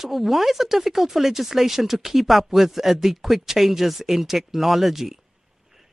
Why is it difficult for legislation to keep up with uh, the quick changes in technology?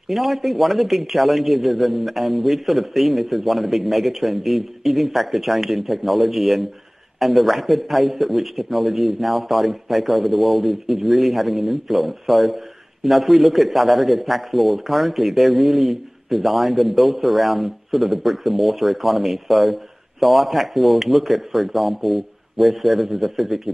You know, I think one of the big challenges is, and, and we've sort of seen this as one of the big megatrends, is, is in fact the change in technology and, and the rapid pace at which technology is now starting to take over the world is, is really having an influence. So, you know, if we look at South Africa's tax laws currently, they're really designed and built around sort of the bricks and mortar economy. So, so our tax laws look at, for example, where services are physically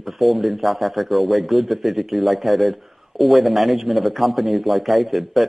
performed in South Africa or where goods are physically located or where the management of a company is located. But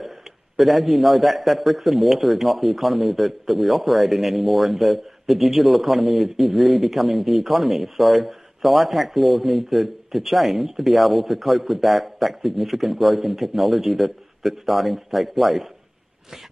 but as you know, that, that bricks and mortar is not the economy that, that we operate in anymore, and the, the digital economy is, is really becoming the economy. So, so our tax laws need to, to change to be able to cope with that, that significant growth in technology that's, that's starting to take place.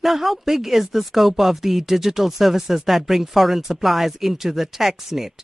Now, how big is the scope of the digital services that bring foreign suppliers into the tax net?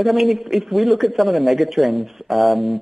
Look, I mean, if, if we look at some of the megatrends, um,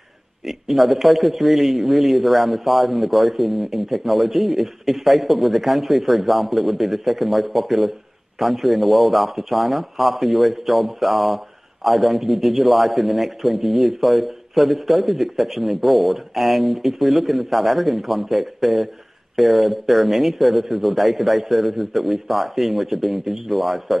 you know, the focus really, really is around the size and the growth in, in technology. If, if Facebook was a country, for example, it would be the second most populous country in the world after China. Half the US jobs are, are going to be digitalized in the next 20 years. So, so the scope is exceptionally broad. And if we look in the South African context, there, there are, there are many services or database services that we start seeing which are being digitalized. So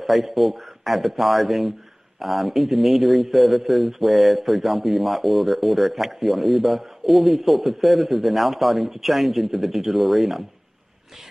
Facebook, advertising, um, intermediary services where, for example, you might order, order a taxi on Uber. All these sorts of services are now starting to change into the digital arena.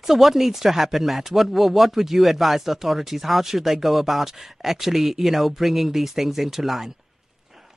So what needs to happen, Matt? What what would you advise the authorities? How should they go about actually, you know, bringing these things into line?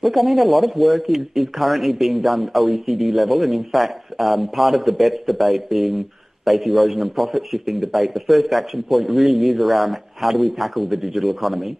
Look, I mean, a lot of work is, is currently being done OECD level, and in fact, um, part of the BEPS debate being base erosion and profit shifting debate, the first action point really is around how do we tackle the digital economy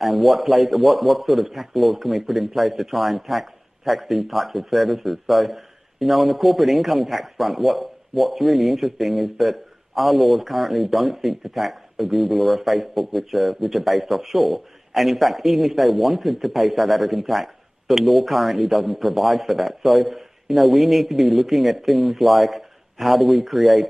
and what place, what, what sort of tax laws can we put in place to try and tax, tax these types of services. So, you know, on the corporate income tax front, what, what's really interesting is that our laws currently don't seek to tax a Google or a Facebook which are, which are based offshore. And in fact, even if they wanted to pay South African tax, the law currently doesn't provide for that. So, you know, we need to be looking at things like how do we create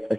a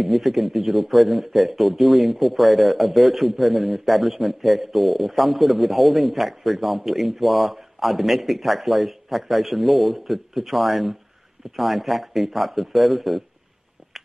significant digital presence test, or do we incorporate a, a virtual permanent establishment test, or, or, some sort of withholding tax, for example, into our, our domestic taxation laws to, to try and to try and tax these types of services.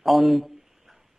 On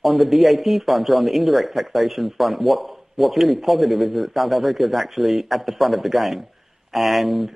on the VAT front, or on the indirect taxation front, what what's really positive is that South Africa is actually at the front of the game, and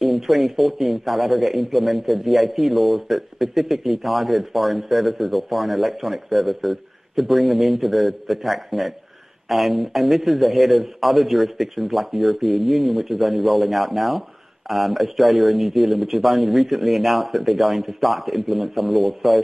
in 2014, South Africa implemented VAT laws that specifically targeted foreign services or foreign electronic services to bring them into the, the tax net. And, and this is ahead of other jurisdictions like the European Union, which is only rolling out now, um, Australia and New Zealand, which have only recently announced that they're going to start to implement some laws. So,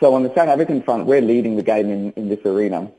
so on the South African front, we're leading the game in, in this arena.